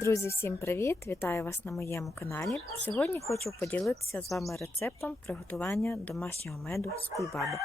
Друзі, всім привіт! Вітаю вас на моєму каналі. Сьогодні хочу поділитися з вами рецептом приготування домашнього меду з кульбаби.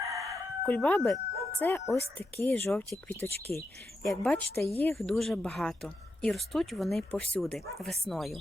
Кульбаби це ось такі жовті квіточки. Як бачите, їх дуже багато і ростуть вони повсюди весною.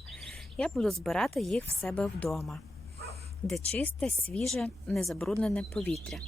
Я буду збирати їх в себе вдома, де чисте, свіже, незабруднене повітря.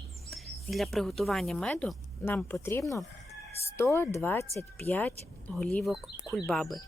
Для приготування меду нам потрібно 125 голівок кульбаби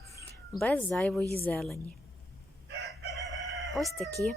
без зайвої зелені. Ось такі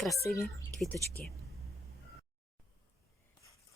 красиві квіточки.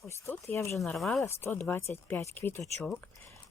Ось тут я вже нарвала 125 квіточок.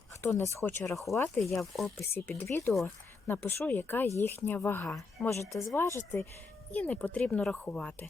Хто не схоче рахувати, я в описі під відео напишу, яка їхня вага. Можете зважити і не потрібно рахувати.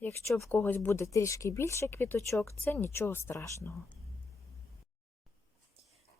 Якщо в когось буде трішки більше квіточок, це нічого страшного.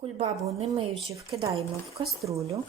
Кульбабу, не миючи, вкидаємо в каструлю,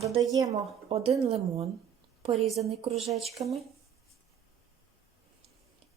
додаємо один лимон, порізаний кружечками,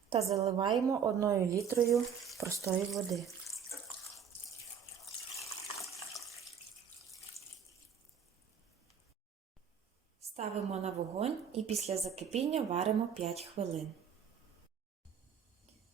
та заливаємо одною літрою простої води. Ставимо на вогонь і після закипіння варимо 5 хвилин.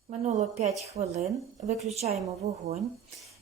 Минуло 5 хвилин, виключаємо вогонь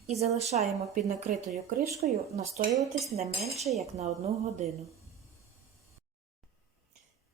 і залишаємо під накритою кришкою настоюватись не менше, як на 1 годину.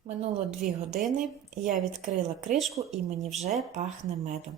Минуло 2 години, я відкрила кришку і мені вже пахне медом.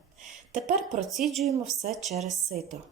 Тепер проціджуємо все через сито.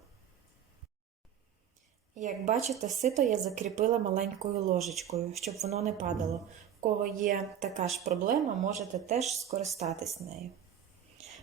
Як бачите, сито я закріпила маленькою ложечкою, щоб воно не падало. У кого є така ж проблема, можете теж скористатись нею.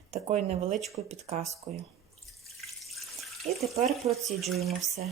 Такою невеличкою підказкою. І тепер проціджуємо все.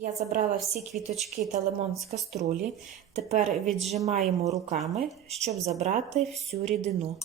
Я забрала всі квіточки та лимон з каструлі. Тепер віджимаємо руками, щоб забрати всю рідину.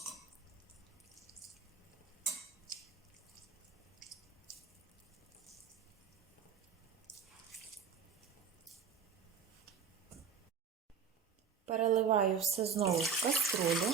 Переливаю все знову в каструлю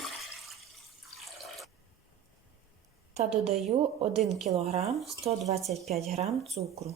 та додаю 1 кг 125 г цукру.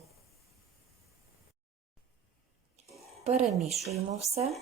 Перемішуємо все,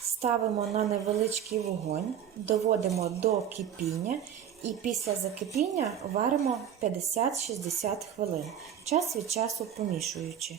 ставимо на невеличкий вогонь, доводимо до кипіння і після закипіння варимо 50-60 хвилин, час від часу помішуючи.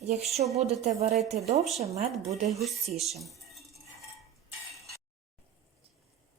Якщо будете варити довше, мед буде густішим.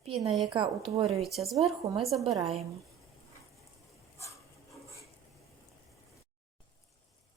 Піна, яка утворюється зверху, ми забираємо.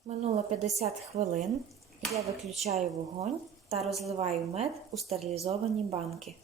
Минуло 50 хвилин. Я виключаю вогонь та розливаю мед у стерилізовані банки.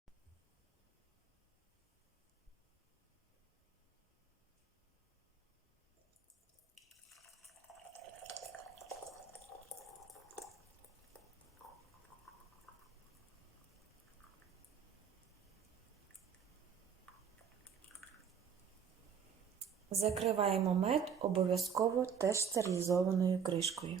Закриваємо мед обов'язково теж стерилізованою кришкою.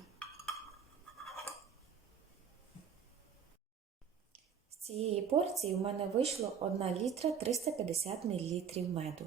З цієї порції у мене вийшло 1 літра 350 мл меду.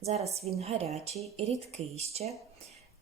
Зараз він гарячий, рідкий ще.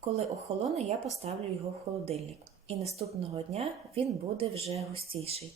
Коли охолоне, я поставлю його в холодильник. І наступного дня він буде вже густіший.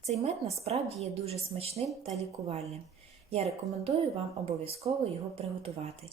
Цей мед насправді є дуже смачним та лікувальним. Я рекомендую вам обов'язково його приготувати.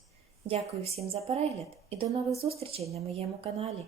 Дякую всім за перегляд і до нових зустрічей на моєму каналі.